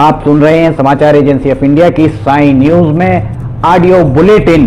आप सुन रहे हैं समाचार एजेंसी ऑफ इंडिया की साई न्यूज में ऑडियो बुलेटिन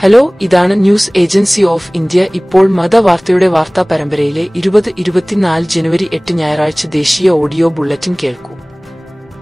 ഹലോ ഇതാണ് ന്യൂസ് ഏജൻസി ഓഫ് ഇന്ത്യ ഇപ്പോൾ മതവാർത്തയുടെ വാർത്താ പരമ്പരയിലെ ഇരുപത് ഇരുപത്തിനാല് ജനുവരി എട്ട് ഞായറാഴ്ച ദേശീയ ഓഡിയോ ബുള്ളറ്റിൻ കേൾക്കൂ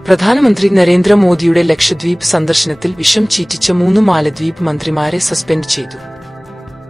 പ്രധാനമന്ത്രി നരേന്ദ്രമോദിയുടെ ലക്ഷദ്വീപ് സന്ദർശനത്തിൽ വിഷം ചീറ്റിച്ച മൂന്ന് മാലദ്വീപ് മന്ത്രിമാരെ സസ്പെൻഡ് ചെയ്തു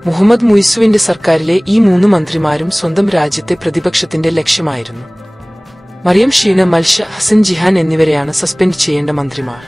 മുഹമ്മദ് മുയിസുവിന്റെ സർക്കാരിലെ ഈ മൂന്ന് മന്ത്രിമാരും സ്വന്തം രാജ്യത്തെ പ്രതിപക്ഷത്തിന്റെ ലക്ഷ്യമായിരുന്നു മറിയം ഷീന മൽഷ ഹസൻ ജിഹാൻ എന്നിവരെയാണ് സസ്പെൻഡ് ചെയ്യേണ്ട മന്ത്രിമാർ.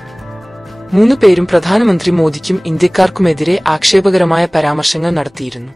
മൂന്നു പേരും പ്രധാനമന്ത്രി മോദിക്കും ഇന്ത്യക്കാർക്കുമെതിരെ ആക്ഷേപകരമായ പരാമർശങ്ങൾ നടത്തിയിരുന്നു.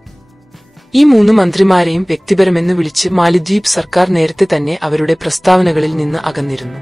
ഈ മൂന്ന് മന്ത്രിമാരെയും വ്യക്തിപരമെന്ന് വിളിച്ച് മാലിദ്വീപ് സർക്കാർ നേരത്തെ തന്നെ അവരുടെ പ്രസ്താവനകളിൽ നിന്ന് അകന്നിരുന്നു.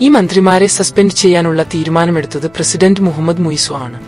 ഈ മന്ത്രിമാരെ സസ്പെൻഡ് ചെയ്യാനുള്ള തീരുമാനമെടുത്തത് പ്രസിഡന്റ് മുഹമ്മദ് മുയിസു ആണ്.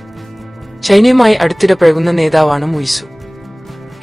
ചൈനയുമായി അടുത്തിടപഴകുന്ന നേതാവാണ് മുയിസു.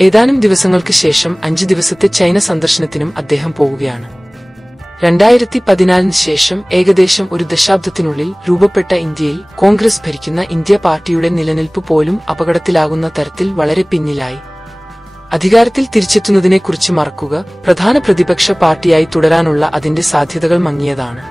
ഏതാനും ദിവസങ്ങൾക്ക് ശേഷം അഞ്ച് ദിവസത്തെ ചൈന സന്ദർശനത്തിനും അദ്ദേഹം പോവുകയാണ്. രണ്ടായിരത്തി പതിനാലിന് ശേഷം ഏകദേശം ഒരു ദശാബ്ദത്തിനുള്ളിൽ രൂപപ്പെട്ട ഇന്ത്യയിൽ കോൺഗ്രസ് ഭരിക്കുന്ന ഇന്ത്യ പാർട്ടിയുടെ നിലനിൽപ്പ് പോലും അപകടത്തിലാകുന്ന തരത്തിൽ വളരെ പിന്നിലായി. അധികാരത്തിൽ തിരിച്ചെത്തുന്നതിനെക്കുറിച്ച് മറക്കുക പ്രധാന പ്രതിപക്ഷ പാർട്ടിയായി തുടരാനുള്ള അതിന്റെ സാധ്യതകൾ മങ്ങിയതാണ്.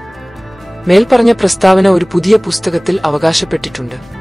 മേൽപ്പറഞ്ഞ പ്രസ്താവന ഒരു പുതിയ പുസ്തകത്തിൽ അവകാശപ്പെട്ടിട്ടുണ്ട്.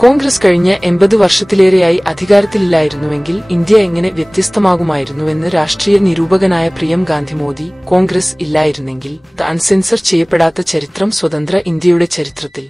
കോൺഗ്രസ് കഴിഞ്ഞ എൺപത് വർഷത്തിലേറെയായി അധികാരത്തിലില്ലായിരുന്നുവെങ്കിൽ ഇന്ത്യ എങ്ങനെ വ്യത്യസ്തമാകുമായിരുന്നുവെന്ന് രാഷ്ട്രീയ നിരൂപകനായ പ്രിയം ഗാന്ധി മോദി കോൺഗ്രസ് ഇല്ലായിരുന്നെങ്കിൽ അൺസെൻസർ ചെയ്യപ്പെടാത്ത ചരിത്രം സ്വതന്ത്ര ഇന്ത്യയുടെ ചരിത്രത്തിൽ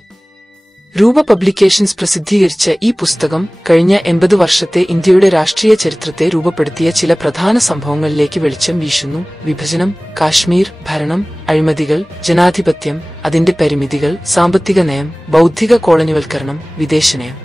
രൂപ പബ്ലിക്കേഷൻസ് പ്രസിദ്ധീകരിച്ച ഈ പുസ്തകം കഴിഞ്ഞ എൺപത് വർഷത്തെ ഇന്ത്യയുടെ രാഷ്ട്രീയ ചരിത്രത്തെ രൂപപ്പെടുത്തിയ ചില പ്രധാന സംഭവങ്ങളിലേക്ക് വെളിച്ചം വീശുന്നു. വിഭജനം കാശ്മീർ ഭരണം അഴിമതികൾ ജനാധിപത്യം അതിന്റെ പരിമിതികൾ സാമ്പത്തിക നയം ബൗദ്ധിക കോളനിവൽക്കരണം വിദേശനയം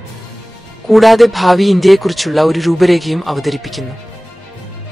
കൂടാതെ ഭാവി ഇന്ത്യയെക്കുറിച്ചുള്ള ഒരു രൂപരേഖയും അവതരിപ്പിക്കുന്നു.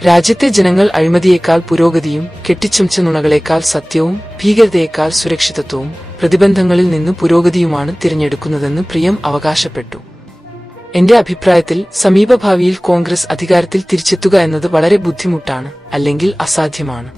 രാജ്യത്തെ ജനങ്ങൾ അഴിമതിയേക്കാൾ പുരോഗതിയും കെട്ടിച്ചമച്ച നുണകളേക്കാൾ സത്യവും ഭീകരതയേക്കാൾ സുരക്ഷിതത്വവും പ്രതിബന്ധങ്ങളിൽ നിന്ന് പുരോഗതിയുമാണ് തിരഞ്ഞെടുക്കുന്നതെന്ന് പ്രിയം അവകാശപ്പെട്ടു. എന്റെ അഭിപ്രായത്തിൽ സമീപഭാവിയിൽ കോൺഗ്രസ് അധികാരത്തിൽ തിരിച്ചെത്തുക എന്നത് വളരെ ബുദ്ധിമുട്ടാണ് അല്ലെങ്കിൽ അസാധ്യമാണ്.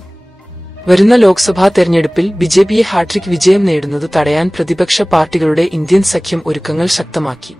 വരുന്ന ലോക്സഭാ തെരഞ്ഞെടുപ്പിൽ ബി ജെ പിയെ ഹാട്രിക് വിജയം നേടുന്നത് തടയാൻ പ്രതിപക്ഷ പാർട്ടികളുടെ ഇന്ത്യൻ സഖ്യം ഒരുക്കങ്ങൾ ശക്തമാക്കി.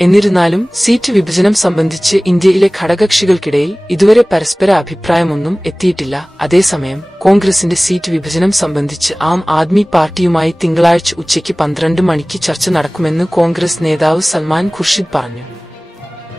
എന്നിരുന്നാലും സീറ്റ് വിഭജനം സംബന്ധിച്ച് ഇന്ത്യയിലെ ഘടകകക്ഷികൾക്കിടയിൽ ഇതുവരെ പരസ്പര അഭിപ്രായമൊന്നും എത്തിയിട്ടില്ല. അതേസമയം കോൺഗ്രസിന്റെ സീറ്റ് വിഭജനം സംബന്ധിച്ച് ആം ആദ്മി പാർട്ടിയുമായി തിങ്കളാഴ്ച ഉച്ചയ്ക്ക് പന്ത്രണ്ട് മണിക്ക് ചർച്ച നടക്കുമെന്ന് കോൺഗ്രസ് നേതാവ് സൽമാൻ ഖുർഷിദ് പറഞ്ഞു.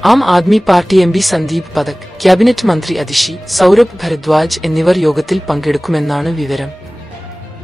Aam Aadmi party M P Sandeep Pathak cabinet മന്ത്രി അതിഷി സൌരഭ് ഭരദ്വാജ് എന്നിവർ യോഗത്തിൽ പങ്കെടുക്കുമെന്നാണ് വിവരം.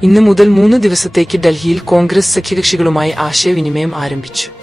ഇന്ന് മുതൽ മൂന്ന് ദിവസത്തേക്ക് ഡൽഹിയിൽ കോൺഗ്രസ് സഖ്യകക്ഷികളുമായി ആശയവിനിമയം ആരംഭിച്ചു.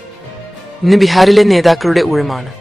ഇന്ന് ബീഹാറിലെ നേതാക്കളുടെ ഊഴമാണ്.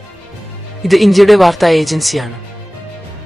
ഇത് ഇന്ത്യയുടെ വാർത്താ ഏജൻസിയാണ്.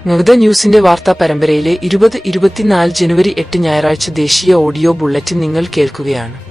നവത ന്യൂസിന്റെ വാർത്താ പരമ്പരയിലെ ഇരുപത് ഇരുപത്തിനാല് ജനുവരി എട്ട് ഞായറാഴ്ച ദേശീയ ഓഡിയോ ബുള്ളറ്റിൻ നിങ്ങൾ കേൾക്കുകയാണ്.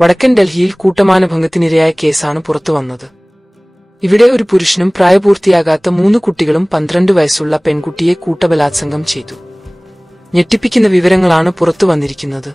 വടക്കൻ ഡൽഹിയിൽ കൂട്ടമാനഭംഗത്തിനിരയായ കേസാണ് പുറത്തുവന്നത് ഇവിടെ ഒരു പുരുഷനും പ്രായപൂർത്തിയാകാത്ത മൂന്ന് കുട്ടികളും പന്ത്രണ്ട് വയസ്സുള്ള പെൺകുട്ടിയെ കൂട്ടബലാത്സംഗം ചെയ്തു. ഞെട്ടിപ്പിക്കുന്ന വിവരങ്ങളാണ് പുറത്തു വന്നിരിക്കുന്നത്.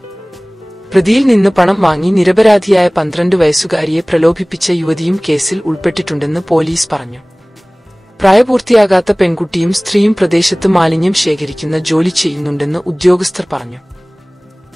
പ്രതിയിൽ നിന്ന് പണം വാങ്ങി നിരപരാധിയായ പന്ത്രണ്ട് വയസ്സുകാരിയെ പ്രലോഭിപ്പിച്ച യുവതിയും കേസിൽ ഉൾപ്പെട്ടിട്ടുണ്ടെന്ന് പോലീസ് പറഞ്ഞു. പ്രായപൂർത്തിയാകാത്ത പെൺകുട്ടിയും സ്ത്രീയും പ്രദേശത്ത് മാലിന്യം ശേഖരിക്കുന്ന ജോലി ചെയ്യുന്നുണ്ടെന്ന് ഉദ്യോഗസ്ഥർ പറഞ്ഞു.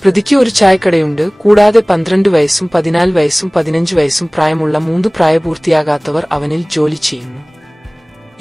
പ്രതിക്ക് ഒരു ചായക്കടയുണ്ട്. കൂടാതെ പന്ത്രണ്ട് വയസ്സും പതിനാല് വയസ്സും പതിനഞ്ച് വയസ്സും പ്രായമുള്ള മൂന്ന് പ്രായപൂർത്തിയാകാത്തവർ അവനിൽ ജോലി ചെയ്യുന്നു.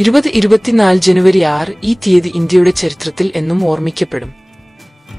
ഇരുപത് ഇരുപത്തിനാല് ജനുവരി ആറ് ഈ തീയതി ഇന്ത്യയുടെ ചരിത്രത്തിൽ എന്നും ഓർമ്മിക്കപ്പെടും.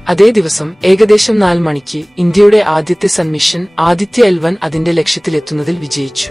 അതേ ദിവസം ഏകദേശം നാല് മണിക്ക് ഇന്ത്യയുടെ ആദ്യത്തെ സൺമിഷൻ ആദിത്യ എൽവൻ അതിന്റെ ലക്ഷ്യത്തിലെത്തുന്നതിൽ വിജയിച്ചു.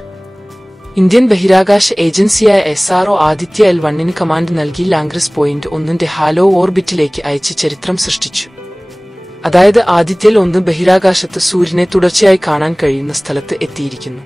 ഇന്ത്യൻ ബഹിരാകാശ ഏജൻസിയായ S R O Aditya L വണ്ണിന് കമാൻഡ് നൽകി ലാംഗ്രസ് പോയിന്റ് ഒന്നിന്റെ ഹാലോ ഓർബിറ്റിലേക്ക് അയച്ച് ചരിത്രം സൃഷ്ടിച്ചു. അതായത് ആദിത്യൽ ഒന്ന് ബഹിരാകാശത്ത് സൂര്യനെ തുടർച്ചയായി കാണാൻ കഴിയുന്ന സ്ഥലത്ത് എത്തിയിരിക്കുന്നു.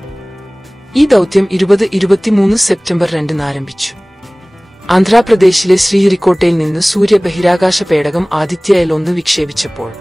ഈ ദൗത്യം ഇരുപത് ഇരുപത്തിമൂന്ന് സെപ്റ്റംബർ രണ്ടിന് ആരംഭിച്ചു. ആന്ധ്രാപ്രദേശിലെ ശ്രീഹരിക്കോട്ടയിൽ നിന്ന് സൂര്യ ബഹിരാകാശ പേടകം ആദിത്യയിൽ ഒന്ന് വിക്ഷേപിച്ചപ്പോൾ.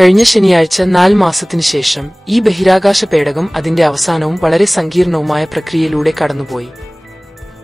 കഴിഞ്ഞ ശനിയാഴ്ച നാല് മാസത്തിനു ശേഷം ഈ ബഹിരാകാശ പേടകം അതിന്റെ അവസാനവും വളരെ സങ്കീർണവുമായ പ്രക്രിയയിലൂടെ കടന്നുപോയി.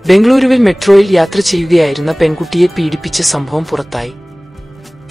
ബംഗളൂരുവിൽ മെട്രോയിൽ യാത്ര ചെയ്യുകയായിരുന്ന പെൺകുട്ടിയെ പീഡിപ്പിച്ച സംഭവം പുറത്തായി.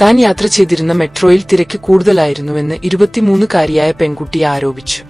താൻ യാത്ര ചെയ്തിരുന്ന മെട്രോയിൽ തിരക്ക് കൂടുതലായിരുന്നുവെന്ന് ഇരുപത്തിമൂന്നുകാരിയായ പെൺകുട്ടിയെ ആരോപിച്ചു.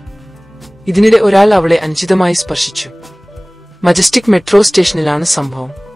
ഇതിനിടെ ഒരാൾ അവളെ അനുചിതമായി സ്പർശിച്ചു. മജസ്റ്റിക് മെട്രോ സ്റ്റേഷനിലാണ് സംഭവം.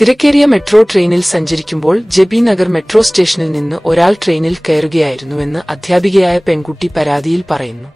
തിരക്കേറിയ മെട്രോ ട്രെയിനിൽ സഞ്ചരിക്കുമ്പോൾ ജബി നഗർ മെട്രോ സ്റ്റേഷനിൽ നിന്ന് ഒരാൾ ട്രെയിനിൽ കയറുകയായിരുന്നുവെന്ന് അധ്യാപികയായ പെൺകുട്ടി പരാതിയിൽ പറയുന്നു.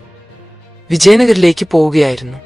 വിജയനഗറിലേക്ക് പോവുകയായിരുന്നു.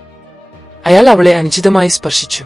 അയാൾ അവളെ അനുചിതമായി സ്പർശിച്ചു.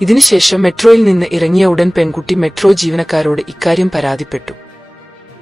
ഇതിനുശേഷം മെട്രോയിൽ നിന്ന് ഇറങ്ങിയ ഉടൻ പെൺകുട്ടി മെട്രോ ജീവനക്കാരോട് ഇക്കാര്യം പരാതിപ്പെട്ടു.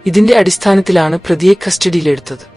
ഇതിന്റെ അടിസ്ഥാനത്തിലാണ് പ്രതിയെ കസ്റ്റഡിയിലെടുത്തത്.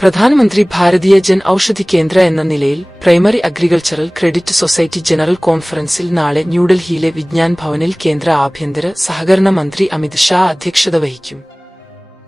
പ്രധാനമന്ത്രി ഭാരതീയ ജൻ ഔഷധി കേന്ദ്ര എന്ന നിലയിൽ primary agricultural credit society general കോൺഫറൻസിൽ നാളെ ന്യൂഡൽഹിയിലെ വിജ്ഞാൻ ഭവനിൽ കേന്ദ്ര ആഭ്യന്തര സഹകരണ മന്ത്രി അമിത് ഷാ അധ്യക്ഷത വഹിക്കും.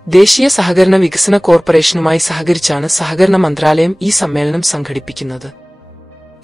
ദേശീയ സഹകരണ വികസന കോർപ്പറേഷനുമായി സഹകരിച്ചാണ് സഹകരണ മന്ത്രാലയം ഈ സമ്മേളനം സംഘടിപ്പിക്കുന്നത്.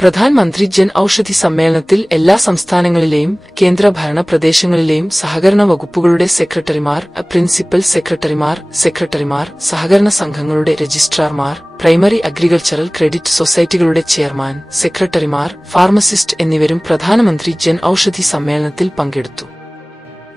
പ്രധാനമന്ത്രി ജൻ ഔഷധി സമ്മേളനത്തിൽ എല്ലാ സംസ്ഥാനങ്ങളിലെയും കേന്ദ്രഭരണ പ്രദേശങ്ങളിലെയും സഹകരണ വകുപ്പുകളുടെ സെക്രട്ടറിമാർ പ്രിൻസിപ്പൽ സെക്രട്ടറിമാർ സെക്രട്ടറിമാർ സഹകരണ സംഘങ്ങളുടെ രജിസ്ട്രാർമാർ പ്രൈമറി അഗ്രികൾച്ചറൽ ക്രെഡിറ്റ് സൊസൈറ്റികളുടെ ചെയർമാൻ സെക്രട്ടറിമാർ ഫാർമസിസ്റ്റ് എന്നിവരും പ്രധാനമന്ത്രി ജൻ ഔഷധി സമ്മേളനത്തിൽ പങ്കെടുത്തു.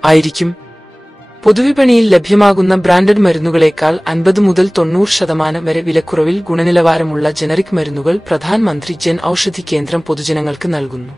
ആയിരിക്കും പൊതുവിപണിയിൽ ലഭ്യമാകുന്ന ബ്രാൻഡഡ് മരുന്നുകളേക്കാൾ അൻപത് മുതൽ തൊണ്ണൂറ് ശതമാനം വരെ വിലക്കുറവിൽ ഗുണനിലവാരമുള്ള ജനറിക് മരുന്നുകൾ പ്രധാനമന്ത്രി ജൻ ഔഷധി കേന്ദ്രം പൊതുജനങ്ങൾക്ക് നൽകുന്നു.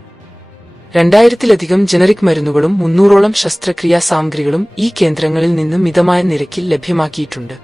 രണ്ടായിരത്തിലധികം ജനറിക് മരുന്നുകളും മുന്നൂറോളം ശസ്ത്രക്രിയാ സാമഗ്രികളും ഈ കേന്ദ്രങ്ങളിൽ നിന്ന് മിതമായ നിരക്കിൽ ലഭ്യമാക്കിയിട്ടുണ്ട്.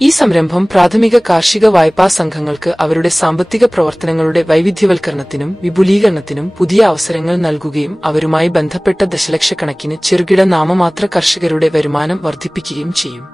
ഈ സംരംഭം പ്രാഥമിക കാർഷിക വായ്പാ സംഘങ്ങൾക്ക് അവരുടെ സാമ്പത്തിക പ്രവർത്തനങ്ങളുടെ വൈവിധ്യവൽക്കരണത്തിനും വിപുലീകരണത്തിനും പുതിയ അവസരങ്ങൾ നൽകുകയും അവരുമായി ബന്ധപ്പെട്ട ദശലക്ഷക്കണക്കിന് ചെറുകിട നാമമാത്ര കർഷകരുടെ വരുമാനം വർദ്ധിപ്പിക്കുകയും ചെയ്യും.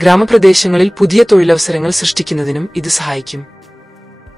ഗ്രാമപ്രദേശങ്ങളിൽ പുതിയ തൊഴിലവസരങ്ങൾ സൃഷ്ടിക്കുന്നതിനും ഇത് സഹായിക്കും.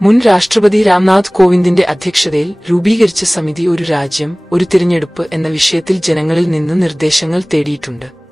മുൻ രാഷ്ട്രപതി രാംനാഥ് കോവിന്ദിന്റെ അധ്യക്ഷതയിൽ രൂപീകരിച്ച സമിതി ഒരു രാജ്യം ഒരു തിരഞ്ഞെടുപ്പ് എന്ന വിഷയത്തിൽ ജനങ്ങളിൽ നിന്ന് നിർദ്ദേശങ്ങൾ തേടിയിട്ടുണ്ട്.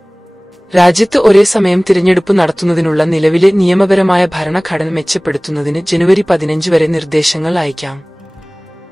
രാജ്യത്ത് ഒരേ സമയം തിരഞ്ഞെടുപ്പ് നടത്തുന്നതിനുള്ള നിലവിലെ നിയമപരമായ ഭരണഘടന മെച്ചപ്പെടുത്തുന്നതിന് ജനുവരി പതിനഞ്ച് വരെ നിർദ്ദേശങ്ങൾ അയക്കാം.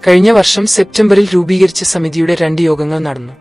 കഴിഞ്ഞ വർഷം സെപ്റ്റംബറിൽ രൂപീകരിച്ച സമിതിയുടെ രണ്ട് യോഗങ്ങൾ നടന്നു.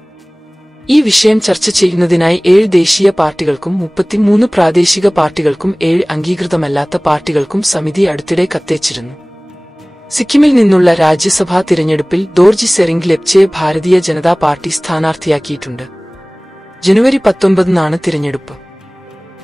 ഈ വിഷയം ചർച്ച ചെയ്യുന്നതിനായി ഏഴ് ദേശീയ പാർട്ടികൾക്കും മുപ്പത്തിമൂന്ന് പ്രാദേശിക പാർട്ടികൾക്കും ഏഴ് അംഗീകൃതമല്ലാത്ത പാർട്ടികൾക്കും സമിതി അടുത്തിടെ കത്തയച്ചിരുന്നു സിക്കിമിൽ നിന്നുള്ള രാജ്യസഭാ തിരഞ്ഞെടുപ്പിൽ ദോർജി സെറിംഗ് ലെപ്ചയെ ഭാരതീയ ജനതാ പാർട്ടി സ്ഥാനാർത്ഥിയാക്കിയിട്ടുണ്ട്. ജനുവരി പത്തൊമ്പതിനാണ് തിരഞ്ഞെടുപ്പ്.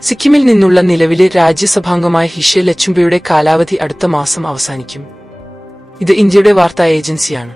സിക്കിമിൽ നിന്നുള്ള നിലവിലെ രാജ്യസഭാംഗമായ ഹിഷെ ലച്ചുംബയുടെ കാലാവധി അടുത്ത മാസം അവസാനിക്കും. ഇത് ഇന്ത്യയുടെ വാർത്താ ഏജൻസിയാണ്.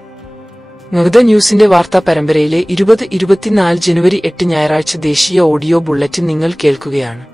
നഗത ന്യൂസിന്റെ വാർത്താ പരമ്പരയിലെ ഇരുപത് ഇരുപത്തിനാല് ജനുവരി എട്ട് ഞായറാഴ്ച ദേശീയ ഓഡിയോ ബുള്ളറ്റിൻ നിങ്ങൾ കേൾക്കുകയാണ്.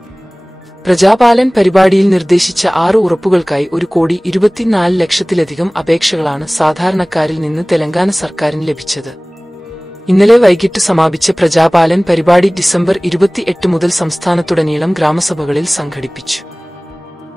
പ്രജാപാലൻ പരിപാടിയിൽ നിർദ്ദേശിച്ച ആറ് ഉറപ്പുകൾക്കായി ഒരു കോടി ഇരുപത്തിനാല് ലക്ഷത്തിലധികം അപേക്ഷകളാണ് സാധാരണക്കാരിൽ നിന്ന് തെലങ്കാന സർക്കാരിന് ലഭിച്ചത്. ഇന്നലെ വൈകിട്ട് സമാപിച്ച പ്രജാപാലൻ പരിപാടി ഡിസംബർ ഇരുപത്തിയെട്ട് മുതൽ സംസ്ഥാനത്തുടനീളം ഗ്രാമസഭകളിൽ സംഘടിപ്പിച്ചു.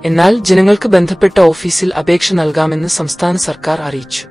എന്നാൽ ജനങ്ങൾക്ക് ബന്ധപ്പെട്ട ഓഫീസിൽ അപേക്ഷ നൽകാമെന്ന് സംസ്ഥാന സർക്കാർ അറിയിച്ചു.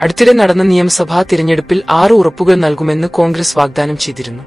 അടുത്തിടെ നടന്ന നിയമസഭാ തിരഞ്ഞെടുപ്പിൽ ആറ് ഉറപ്പുകൾ നൽകുമെന്ന് കോൺഗ്രസ് വാഗ്ദാനം ചെയ്തിരുന്നു.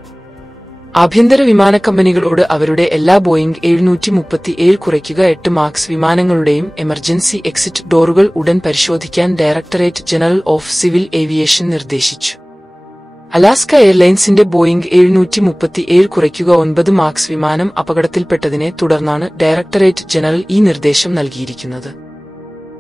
ആഭ്യന്തര വിമാന കമ്പനികളോട് അവരുടെ എല്ലാ ബോയിംഗ് എഴുന്നൂറ്റി മുപ്പത്തിയേഴ് കുറയ്ക്കുക എട്ട് മാർക്സ് വിമാനങ്ങളുടെയും എമർജൻസി എക്സിറ്റ് ഡോറുകൾ ഉടൻ പരിശോധിക്കാൻ directorate general of civil aviation നിർദ്ദേശിച്ചു. അലാസ്ക എയർലൈൻസിന്റെ ബോയിംഗ് എഴുന്നൂറ്റി മുപ്പത്തിയേഴ് കുറയ്ക്കുക ഒൻപത് മാർക്സ് വിമാനം അപകടത്തിൽപ്പെട്ടതിനെ തുടർന്നാണ് ഡയറക്ടറേറ്റ് ജനറൽ ഈ നിർദ്ദേശം നൽകിയിരിക്കുന്നത്.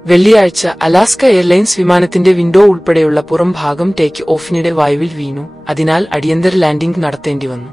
വെള്ളിയാഴ്ച അലാസ്ക എയർലൈൻസ് വിമാനത്തിന്റെ വിൻഡോ ഉൾപ്പെടെയുള്ള പുറം ഭാഗം ടേക്ക് ഓഫിനിടെ വായുവിൽ വീണു. അതിനാൽ അടിയന്തര ലാൻഡിംഗ് നടത്തേണ്ടി വന്നു.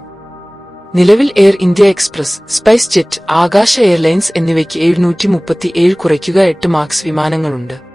നിലവിൽ Air India Express SpiceJet Akasa airlines എന്നിവയ്ക്ക് എഴുന്നൂറ്റി മുപ്പത്തിയേഴ് കുറയ്ക്കുക എട്ട് മാർക്സ് വിമാനങ്ങളുണ്ട്.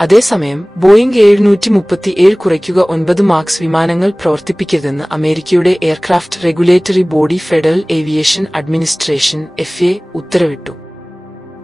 അതേസമയം ബോയിംഗ് എഴുന്നൂറ്റി മുപ്പത്തി ഏഴ് കുറയ്ക്കുക ഒൻപത് മാർക്സ് വിമാനങ്ങൾ പ്രവർത്തിപ്പിക്കരുതെന്ന് അമേരിക്കയുടെ aircraft regulatory body federal aviation administration F ഉത്തരവിട്ടു.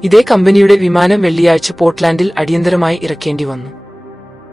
ഇതേ കമ്പനിയുടെ വിമാനം വെള്ളിയാഴ്ച പോർട്ട്ലാൻഡിൽ അടിയന്തരമായി ഇറക്കേണ്ടി വന്നു.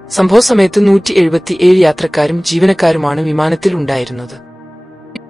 സംഭവസമയത്ത് നൂറ്റി എഴുപത്തിയേഴ് യാത്രക്കാരും ജീവനക്കാരുമാണ് വിമാനത്തിൽ ഉണ്ടായിരുന്നത്.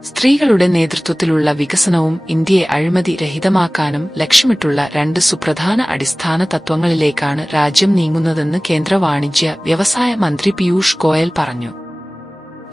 സ്ത്രീകളുടെ നേതൃത്വത്തിലുള്ള വികസനവും ഇന്ത്യയെ അഴിമതി രഹിതമാക്കാനും ലക്ഷ്യമിട്ടുള്ള രണ്ട് സുപ്രധാന അടിസ്ഥാന തത്വങ്ങളിലേക്കാണ് രാജ്യം നീങ്ങുന്നതെന്ന് കേന്ദ്ര വാണിജ്യ വ്യവസായ മന്ത്രി പീയൂഷ് ഗോയൽ പറഞ്ഞു.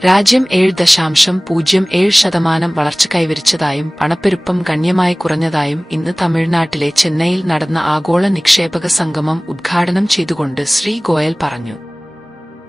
രാജ്യം ഏഴ് ദശാംശം പൂജ്യം ഏഴ് ശതമാനം വളർച്ച കൈവരിച്ചതായും പണപ്പെരുപ്പം ഗണ്യമായി കുറഞ്ഞതായും ഇന്ന് തമിഴ്നാട്ടിലെ ചെന്നൈയിൽ നടന്ന ആഗോള നിക്ഷേപക സംഗമം ഉദ്ഘാടനം ചെയ്തുകൊണ്ട് ശ്രീ ഗോയൽ പറഞ്ഞു.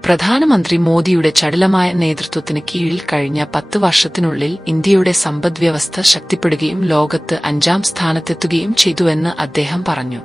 പ്രധാനമന്ത്രി മോദിയുടെ ചടുലമായ നേതൃത്വത്തിന് കീഴിൽ കഴിഞ്ഞ പത്ത് വർഷത്തിനുള്ളിൽ ഇന്ത്യയുടെ സമ്പദ്വ്യവസ്ഥ ശക്തിപ്പെടുകയും ലോകത്ത് അഞ്ചാം സ്ഥാനത്തെത്തുകയും ചെയ്തുവെന്ന് അദ്ദേഹം പറഞ്ഞു.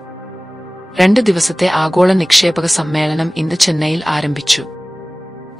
രണ്ട് ദിവസത്തെ ആഗോള നിക്ഷേപക സമ്മേളനം ഇന്ന് ചെന്നൈയിൽ ആരംഭിച്ചു.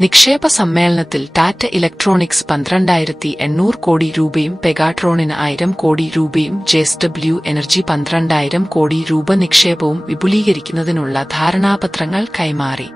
നിക്ഷേപ സമ്മേളനത്തിൽ ടാറ്റ ഇലക്ട്രോണിക്സ് പന്ത്രണ്ടായിരത്തി എണ്ണൂറ് കോടി രൂപയും പെഗാട്രോണിന് ആയിരം കോടി രൂപയും ജെസ് ഡബ്ല്യു എനർജി പന്ത്രണ്ടായിരം കോടി രൂപ നിക്ഷേപവും വിപുലീകരിക്കുന്നതിനുള്ള ധാരണാപത്രങ്ങൾ കൈമാറി.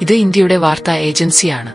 ഇത് ഇന്ത്യയുടെ വാർത്താ ഏജൻസിയാണ്.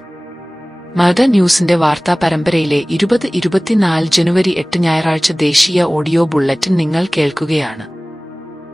മദ ന്യൂസിന്റെ വാർത്താ പരമ്പരയിലെ ഇരുപത് ഇരുപത്തിനാല് ജനുവരി എട്ട് ഞായറാഴ്ച ദേശീയ ഓഡിയോ ബുള്ളറ്റിൻ നിങ്ങൾ കേൾക്കുകയാണ്.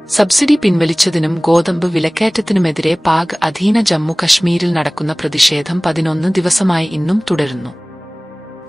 സബ്സിഡി പിൻവലിച്ചതിനും ഗോതമ്പ് വിലക്കയറ്റത്തിനുമെതിരെ പാക് അധീന ജമ്മു കശ്മീരിൽ നടക്കുന്ന പ്രതിഷേധം പതിനൊന്ന് ദിവസമായി ഇന്നും തുടരുന്നു.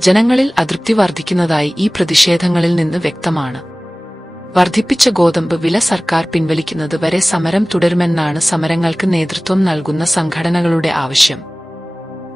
ജനങ്ങളിൽ അതൃപ്തി വർദ്ധിക്കുന്നതായി ഈ പ്രതിഷേധങ്ങളിൽ നിന്ന് വ്യക്തമാണ്. വർദ്ധിപ്പിച്ച ഗോതമ്പ് വില സർക്കാർ പിൻവലിക്കുന്നത് വരെ സമരം തുടരുമെന്നാണ് സമരങ്ങൾക്ക് നേതൃത്വം നൽകുന്ന സംഘടനകളുടെ ആവശ്യം.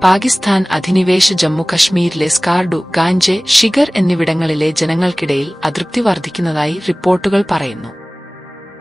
പാകിസ്ഥാൻ അധിനിവേശ ജമ്മു കശ്മീരിലെ സ്കാർഡു ഗാഞ്ചെ ഷിഗർ എന്നിവിടങ്ങളിലെ ജനങ്ങൾക്കിടയിൽ അതൃപ്തി വർദ്ധിക്കുന്നതായി റിപ്പോർട്ടുകൾ പറയുന്നു.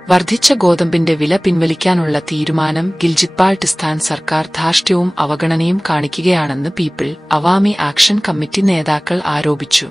വർദ്ധിച്ച ഗോതമ്പിന്റെ വില പിൻവലിക്കാനുള്ള തീരുമാനം ഗിൽജിത് ബാൾട്ടിസ്ഥാൻ സർക്കാർ ധാർഷ്ട്യവും അവഗണനയും കാണിക്കുകയാണെന്ന് പീപ്പിൾ അവാമി ആക്ഷൻ കമ്മിറ്റി നേതാക്കൾ ആരോപിച്ചു.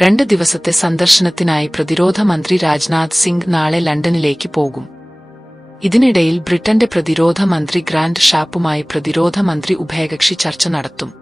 രണ്ട് ദിവസത്തെ സന്ദർശനത്തിനായി പ്രതിരോധ മന്ത്രി രാജ്നാഥ് സിംഗ് നാളെ ലണ്ടനിലേക്ക് പോകും. ഇതിനിടയിൽ ബ്രിട്ടന്റെ പ്രതിരോധ മന്ത്രി ഗ്രാൻഡ് ഷാപ്പുമായി പ്രതിരോധ മന്ത്രി ഉഭയകക്ഷി ചർച്ച നടത്തും.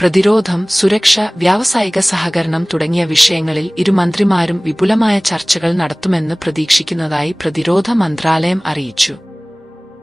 പ്രതിരോധം സുരക്ഷ വ്യാവസായിക സഹകരണം തുടങ്ങിയ വിഷയങ്ങളിൽ ഇരു മന്ത്രിമാരും വിപുലമായ ചർച്ചകൾ നടത്തുമെന്ന് പ്രതീക്ഷിക്കുന്നതായി പ്രതിരോധ മന്ത്രാലയം അറിയിച്ചു.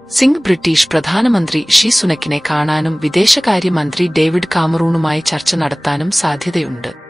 സിംഗ് ബ്രിട്ടീഷ് പ്രധാനമന്ത്രി ഷീ സുനക്കിനെ കാണാനും വിദേശകാര്യമന്ത്രി ഡേവിഡ് കാമറൂണുമായി ചർച്ച നടത്താനും സാധ്യതയുണ്ട്.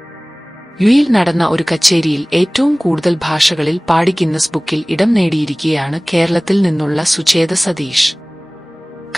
യുയിൽ നടന്ന ഒരു കച്ചേരിയിൽ ഏറ്റവും കൂടുതൽ ഭാഷകളിൽ പാടി ഗിന്നസ് ബുക്കിൽ ഇടം നേടിയിരിക്കുകയാണ് കേരളത്തിൽ നിന്നുള്ള സുചേത സതീഷ്.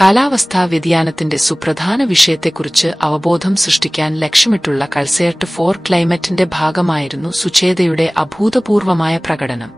കാലാവസ്ഥാ വ്യതിയാനത്തിന്റെ സുപ്രധാന വിഷയത്തെക്കുറിച്ച് അവബോധം സൃഷ്ടിക്കാൻ ലക്ഷ്യമിട്ടുള്ള കൾസേർട്ട് ഫോർ ക്ലൈമറ്റിന്റെ ഭാഗമായിരുന്നു സുചേതയുടെ അഭൂതപൂർവമായ പ്രകടനം.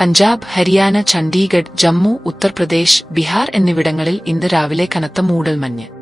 പഞ്ചാബ് ഹരിയാന ചണ്ഡീഗഡ് ജമ്മു ഉത്തർപ്രദേശ് ബീഹാർ എന്നിവിടങ്ങളിൽ ഇന്ന് രാവിലെ കനത്ത മൂടൽമഞ്ഞ്.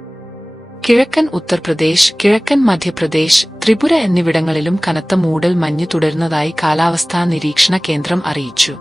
കിഴക്കൻ ഉത്തർപ്രദേശ് കിഴക്കൻ മധ്യപ്രദേശ് ത്രിപുര എന്നിവിടങ്ങളിലും കനത്ത മൂടൽ മഞ്ഞ് തുടരുന്നതായി കാലാവസ്ഥാ നിരീക്ഷണ കേന്ദ്രം അറിയിച്ചു.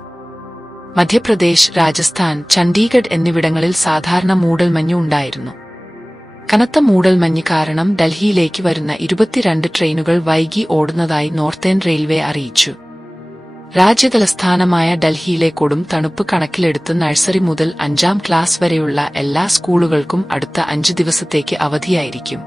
മധ്യപ്രദേശ് രാജസ്ഥാൻ ചണ്ഡീഗഡ് എന്നിവിടങ്ങളിൽ സാധാരണ മൂടൽമഞ്ഞ് ഉണ്ടായിരുന്നു. കനത്ത മൂടൽമഞ്ഞ് കാരണം ഡൽഹിയിലേക്ക് വരുന്ന ഇരുപത്തിരണ്ട് ട്രെയിനുകൾ വൈകി ഓടുന്നതായി നോർത്തേൺ റെയിൽവേ അറിയിച്ചു. രാജ്യതലസ്ഥാനമായ ഡൽഹിയിലെ കൊടും തണുപ്പ് കണക്കിലെടുത്ത് നഴ്സറി മുതൽ അഞ്ചാം ക്ലാസ് വരെയുള്ള എല്ലാ സ്കൂളുകൾക്കും അടുത്ത അഞ്ച് ദിവസത്തേക്ക് അവധിയായിരിക്കും.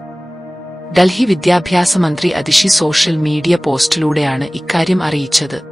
ഡൽഹി വിദ്യാഭ്യാസ മന്ത്രി അതിഷി സോഷ്യൽ മീഡിയ പോസ്റ്റിലൂടെയാണ് ഇക്കാര്യം അറിയിച്ചത്.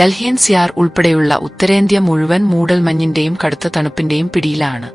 ഡൽഹിയൻ സിയാർ ഉൾപ്പെടെയുള്ള ഉത്തരേന്ത്യ മുഴുവൻ മൂടൽമഞ്ഞിന്റെയും കടുത്ത തണുപ്പിന്റെയും പിടിയിലാണ്.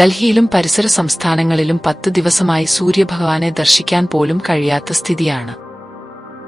ഡൽഹിയിലും പരിസര സംസ്ഥാനങ്ങളിലും പത്ത് ദിവസമായി സൂര്യഭഗവാനെ ദർശിക്കാൻ പോലും കഴിയാത്ത സ്ഥിതിയാണ്.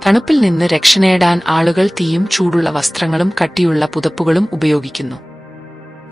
തണുപ്പിൽ നിന്ന് രക്ഷ നേടാൻ ആളുകൾ തീയും ചൂടുള്ള വസ്ത്രങ്ങളും കട്ടിയുള്ള പുതപ്പുകളും ഉപയോഗിക്കുന്നു.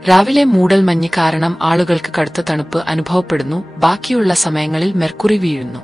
രാവിലെ മൂടൽമഞ്ഞ് കാരണം ആളുകൾക്ക് കടുത്ത തണുപ്പ് അനുഭവപ്പെടുന്നു. ബാക്കിയുള്ള സമയങ്ങളിൽ മെർക്കുറി വീഴുന്നു.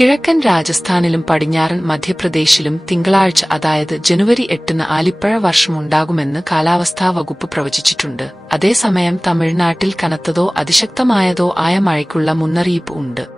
കിഴക്കൻ രാജസ്ഥാനിലും പടിഞ്ഞാറൻ മധ്യപ്രദേശിലും തിങ്കളാഴ്ച അതായത് ജനുവരി എട്ടിന് ആലിപ്പഴ വർഷമുണ്ടാകുമെന്ന് കാലാവസ്ഥാ വകുപ്പ് പ്രവചിച്ചിട്ടുണ്ട്. അതേസമയം തമിഴ്നാട്ടിൽ കനത്തതോ അതിശക്തമായതോ ആയ മഴയ്ക്കുള്ള മുന്നറിയിപ്പ് ഉണ്ട്.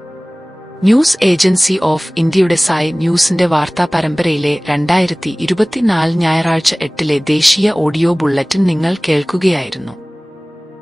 ന്യൂസ് ഏജൻസി ഓഫ് ഇന്ത്യയുടെ സായ് ന്യൂസിന്റെ വാർത്താ പരമ്പരയിലെ രണ്ടായിരത്തി ഇരുപത്തിനാല് ഞായറാഴ്ച എട്ടിലെ ദേശീയ ഓഡിയോ ബുള്ളറ്റിൻ നിങ്ങൾ കേൾക്കുകയായിരുന്നു.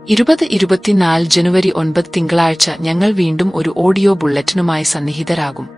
ഇരുപത് ഇരുപത്തിനാല് ജനുവരി ഒൻപത് തിങ്കളാഴ്ച ഞങ്ങൾ വീണ്ടും ഒരു ഓഡിയോ ബുള്ളറ്റിനുമായി സന്നിഹിതരാകും.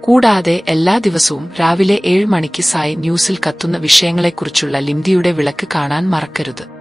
കൂടാതെ എല്ലാ ദിവസവും രാവിലെ ഏഴ് മണിക്ക് സായ് ന്യൂസിൽ കത്തുന്ന വിഷയങ്ങളെക്കുറിച്ചുള്ള ലിംദിയുടെ വിളക്ക് കാണാൻ മറക്കരുത്.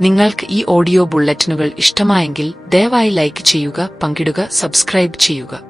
നിങ്ങൾക്ക് ഈ ഓഡിയോ ബുള്ളറ്റിനുകൾ ഇഷ്ടമായെങ്കിൽ ദയവായി ലൈക്ക് ചെയ്യുക പങ്കിടുക സബ്സ്ക്രൈബ് ചെയ്യുക.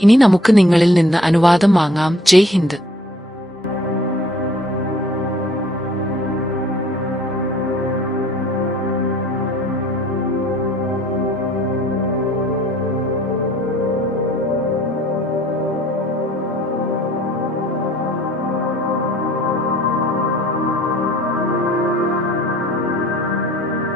ഇനി നമുക്ക് നിങ്ങളിൽ നിന്ന് അനുവാദം വാങ്ങാം. ജയ് ഹിന്ദ്.